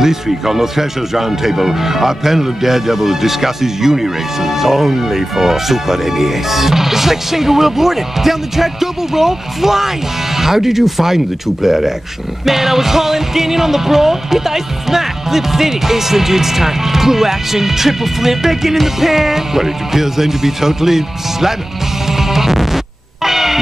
This week on the Threshers Roundtable, our panel of daredevils discusses Uniracers only for Super NES. It's like single wheel boarding Down the track, double roll, flying. How did you find the two-player action? Man, I was hauling Canyon on the brawl, hit the ice, smack, flip city. Ace the dude's time. Blue action, triple flip, Bacon in the pan. Well, it appears then to be totally slamming.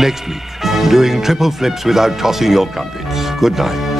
Next week, doing triple flips without tossing your crumpets. Good night.